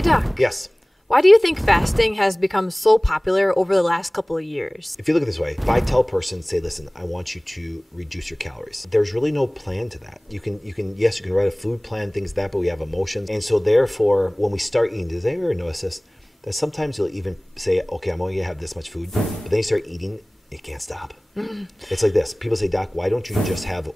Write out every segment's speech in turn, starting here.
Hey, Doc. Yes. Why do you think fasting has become so popular over the last couple of years? If you look at this way, if I tell a person, say, listen, I want you to reduce your calories, there's really no plan to that. You can, you can, yes, you can write a food plan, things like that, but we have emotions. And so therefore, when we start eating, does anyone ever notice this? That sometimes you'll even say, okay, I'm only gonna have this much food, but then you start eating, you can't stop. Mm. It's like this. People say, Doc, why don't you just have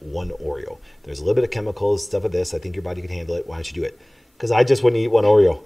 one Oreo? There's a little bit of chemicals, stuff of this. I think your body can handle it. Why don't you do it? Because I just wouldn't eat one Oreo.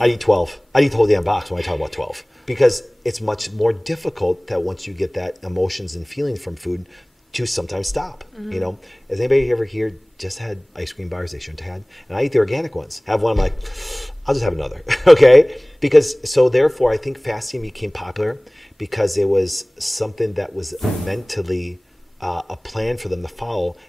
I'd eat 12. I'd eat the whole damn box when I talk about 12. Because it's much more difficult that once you get that emotions and feelings from food to sometimes stop. You know, has anybody ever here just had ice cream bars they shouldn't have had? And I eat the organic ones. Have one, I'm like, I'll just have another. okay? Because so therefore I think fasting became popular because it was something that was mentally uh, a plan for them to follow.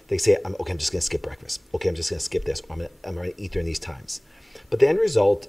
They say, I'm, okay, I'm just going to skip breakfast. Okay, I'm just going to skip this. I'm to I'm going to eat during these times. But the end result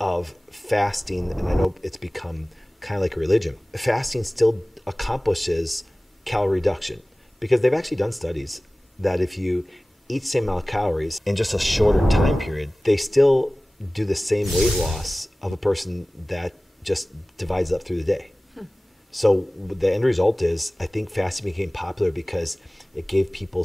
of fasting, and I know it's become kind of like a religion, fasting still accomplishes calorie reduction because they've actually done studies that if you eat the same amount of calories in just a shorter time period, they still do the same weight loss of a person that just divides up through the day. Hmm. So the end result is, I think fasting became popular because it gave people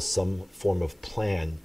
some form of plan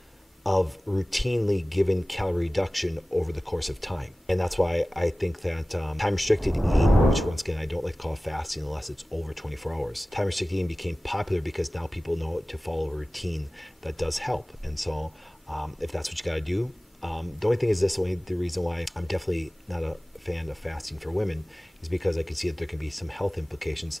of routinely given calorie reduction over the course of time. And that's why I think that um, time restricted eating, which once again I don't like to call fasting unless it's over 24 hours, time restricted eating became popular because now people know to follow a routine that does help. And so um, if that's what you got to do, um, the only thing is this: the only the reason why I'm definitely not a fan of fasting for women is because I can see that there can be some health implications,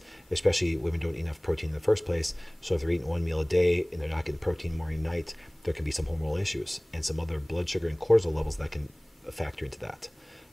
especially women don't eat enough protein in the first place. So if they're eating one meal a day and they're not getting protein morning and night, there can be some hormonal issues and some other blood sugar and cortisol levels that can factor into that.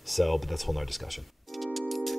So, but that's a whole nother discussion.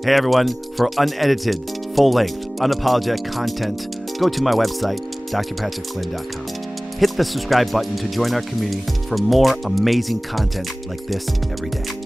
Hey everyone, for unedited, full length, unapologetic content, go to my website, drpatrickflynn.com. Hit the subscribe button to join our community for more amazing content like this every day.